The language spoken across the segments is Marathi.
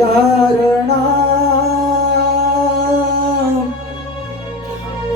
यारणा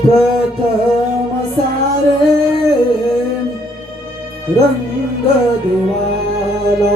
प्रथम सारे रंग देवाला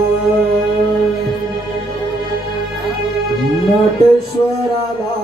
नटेश्वराला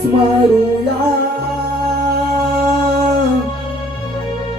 स्मरूया.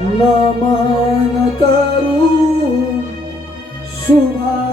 नमन करू शुभा